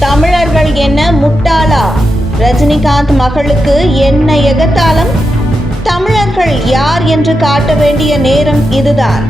தமிழர்கள் என்ன முட்டாளா? ரஜினிகாந்த் மகளுக்கு என்ன எகத்தாளம்? தமிழர்கள் யார் என்று காட்ட வேண்டிய நேரம் இதுதான்.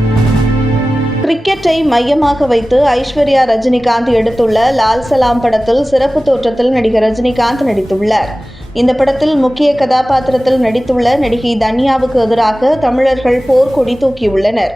கிரிக்கெட்டை மையமாக வைத்து ஐஸ்வர்யா ரஜினிகாந்த் எடுத்துள்ள லால் சலாம் படத்தில் சிறப்பு தோற்றத்தில் நடிகர் ரஜினிகாந்த் நடித்துள்ளார். இந்த படத்தில் முக்கிய கதாபாத்திரத்தில் நடித்துள்ள நடிகை தன்யாவுக்கு எதிராக தமிழர்கள் போர்க்கொடி தூக்கியுள்ளனர்.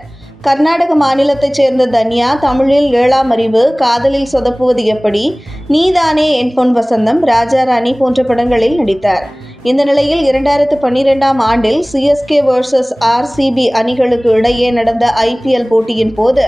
கர்நாடக மாநிலத்தைச் சேர்ந்த தன்யா தமிழில் ஏழாம் அறிவு காதலில் சொதப்புவது எப்படி? நீதானே என் பொன் வசந்தம் ராஜாராணி போன்ற படங்களில் நடித்தார். இந்த நிலையில் இரண்டாயிரத்து பன்னிரெண்டாம் ஆண்டில் சிஎஸ்கே வர்சஸ் ஆர்சிபி அணிகளுக்கு இடையே நடந்த ஐபிஎல் போட்டியின் போது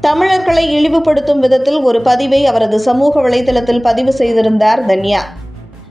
தமிழர்களை இழிவுபடுத்தும் விதத்தில் ஒரு பதிவை அவரது சமூக வலைதளத்தில் பதிவு செய்திருந்தார் தன்யா.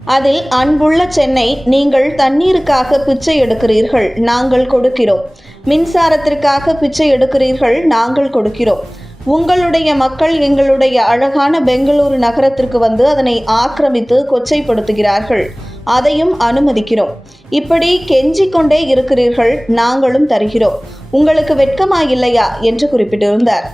அதில் அன்புள்ள சென்னை நீங்கள் தண்ணீருக்காக பிச்சை எடுக்கிறீர்கள் நாங்கள் கொடுக்கிறோம். மின்சாரத்திற்காக பிச்சை எடுக்கிறீர்கள் நாங்கள் கொடுக்கிறோம். உங்களுடைய மக்கள் எங்களுடைய அழகான பெங்களூரு நகரத்திற்கு வந்து அதனை ஆக்கிரமித்து கொச்சைப்படுத்துகிறார்கள். அதையும் அனுமதிக்கிறோம். இப்படி கெஞ்சிக் கொண்டே இருக்கிறீர்கள் நாங்களும் தருகிறோம். உங்களுக்கு வெட்கமா இல்லையா என்று குறிப்பிட்டிருந்தார்.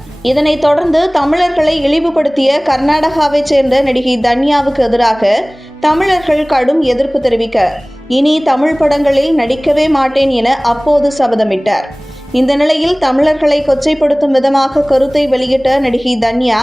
இதனைத் தொடர்ந்து தமிழர்களை இழிவுபடுத்திய கர்நாடகாவைச் சேர்ந்த நடிகை தன்யாவுக்கு எதிராக தமிழர்கள் கடும் எதிர்ப்பு தெரிவிக்க இனி தமிழ் படங்களில் நடிக்கவே மாட்டேன் என அப்போது சபதமிட்டார். இந்த நிலையில் தமிழர்களை கொச்சைப்படுத்தும் விதமாக கருத்தை வெளியிட்ட நடிகை தன்யா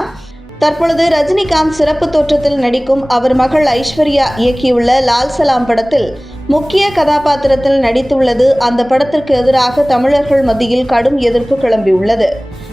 தற்பொழுது ரஜினிகாந்த் சிறப்பு தோற்றத்தில் நடிக்கும் அவர் மகள் ஐஸ்வர்யா இயக்கியுள்ள லால் சலாம் படத்தில் முக்கிய கதாபாத்திரத்தில் நடித்துள்ளது. அந்த படத்திற்கு எதிராக தமிழர்கள் மத்தியில் கடும் எதிர்ப்பு கிளம்பியுள்ளது.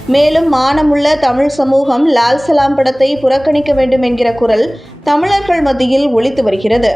மேலும் மானமுள்ள தமிழ் சமூகம் லால் சலாம் படத்தை புறக்கணிக்க வேண்டும் என்கிற குரல் தமிழர்கள் மத்தியில் ஒழித்து வருகிறது.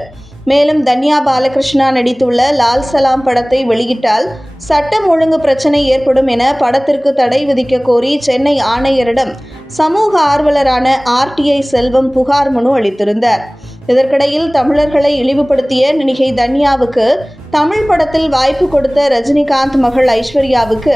மேலும் தன்யா பாலகிருஷ்ணா நடித்துள்ள லால் சலாம் படத்தை வெளியிட்டால் சட்டம் ஒழுங்கு பிரச்சனை ஏற்படும் என படத்திற்கு தடை விதிக்க கோரி சென்னை ஆணையரிடம் சமூக ஆர்வலரான ஆர்டிஐ செல்வம் புகார் மனு அளித்திருந்தார். இதற்கிடையில் தமிழர்களை இழிவுபடுத்திய நடிகை தன்யாவுக்கு தமிழ் படத்தில் வாய்ப்பு கொடுத்த ரஜினிகாந்த் மகள் ஐஸ்வர்யாவுக்கு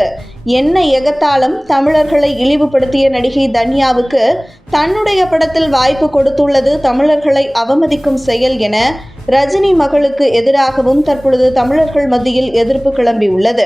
என்ன எகத்தாளம் தமிழர்களை இழிவுபடுத்திய நடிகை தன்யாவுக்கு தன்னுடைய படத்தில் வாய்ப்பு கொடுத்துள்ளது தமிழர்களை அவமதிக்கும் செயல் என ரஜினி மகளுக்கு எதிராகவும் தற்பொழுது தமிழர்கள் மத்தியில் எதிர்ப்பு கிளம்பியுள்ளது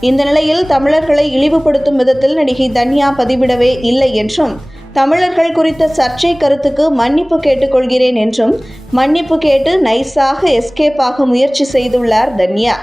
இந்த நிலையில் தமிழர்களை இழிவுபடுத்தும் விதத்தில் நடிகை தன்யா பதிவிடவே இல்லை என்றும் தமிழர்கள் குறித்த சர்ச்சை கருத்துக்கு மன்னிப்பு கேட்டுக்கொள்கிறேன் என்றும் மன்னிப்பு கேட்டு நைஸாக எஸ்கேப் ஆக முயற்சி செய்துள்ளார் தன்யா.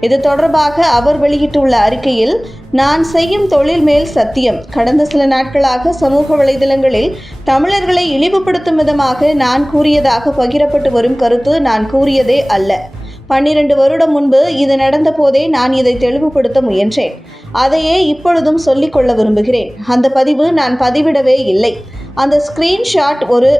இது தொடர்பாக அவர் வெளியிட்டுள்ள அறிக்கையில் நான் செய்யும் தொழில் மேல் சத்தியம். கடந்த சில நாட்களாக சமூக வலைதளங்களில் தமிழர்களை இழிவுபடுத்தும் விதமாக நான் கூறியதாக பகிரப்பட்டு வரும் கருத்து நான் கூறியதே அல்ல. பன்னிரண்டு வருடம் முன்பு இது நடந்த போதே நான் இதை தெளிவுபடுத்த முயன்றேன். அதையே இப்பொழுதும் சொல்லிக்கொள்ள விரும்புகிறேன். அந்த பதிவு நான் பதிவிடவே இல்லை. அந்த ஸ்கிரீன்ஷாட் ஒரு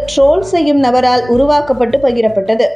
ட்ரோல் செய்யும் நபரால் உருவாக்கப்பட்டு பகிரப்பட்டது.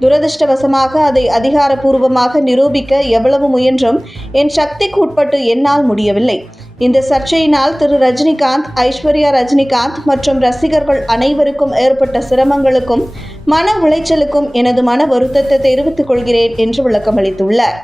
துரதிர்ஷ்டவசமாக அதை அதிகாரப்பூர்வமாக நிரூபிக்க எவ்வளவு முயன்றும் என் சக்திக்கு உட்பட்டு என்னால் முடியவில்லை. இந்த சர்ச்சையினால் திரு ரஜினிகாந்த் ஐஸ்வர்யா ரஜினிகாந்த் மற்றும் ரசிகர்கள் அனைவருக்கும் ஏற்பட்ட சிரமங்களுக்கும் மன உளைச்சலுக்கும் எனது மன வருத்தத்தை தெரிவித்துக் கொள்கிறேன் என்று விளக்கமளித்துள்ளார்.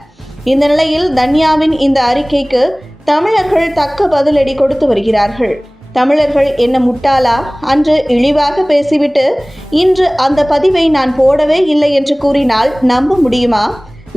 இந்த நிலையில் தன்யாவின் இந்த அறிக்கைக்கு தமிழர்கள் தக்க பதிலடி கொடுத்து வருகிறார்கள். தமிழர்கள் என்ன முட்டாளா? அன்று இழிவாக பேசிவிட்டு இன்று அந்த பதிவை நான் போடவே இல்லை என்று கூறினால் நம்ப முடியுமா?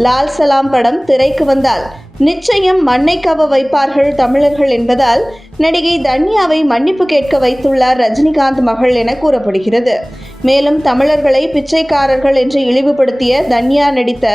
லால் சலாம் படம் திரைக்கு வந்தால் நிச்சயம் மண்ணை கவ வைப்பார்கள் தமிழர்கள் என்பதால் நடிகை தன்யாவை மன்னிப்பு கேட்க வைத்துள்ளார் ரஜினிகாந்த் மகள் என கூறப்படுகிறது. மேலும் தமிழர்களை பிச்சைக்காரர்கள் என்று இழிவுபடுத்திய தன்யா நடித்த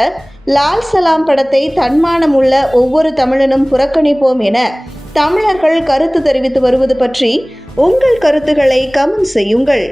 லால் சலாம் படத்தை தன்மானம் உள்ள ஒவ்வொரு தமிழனும் புறக்கணிப்போம் என தமிழர்கள் கருத்து தெரிவித்து வருவது பற்றி உங்கள் கருத்துக்களை கமெண்ட் செய்யுங்கள்.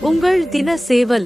உங்கள் தின சேவல்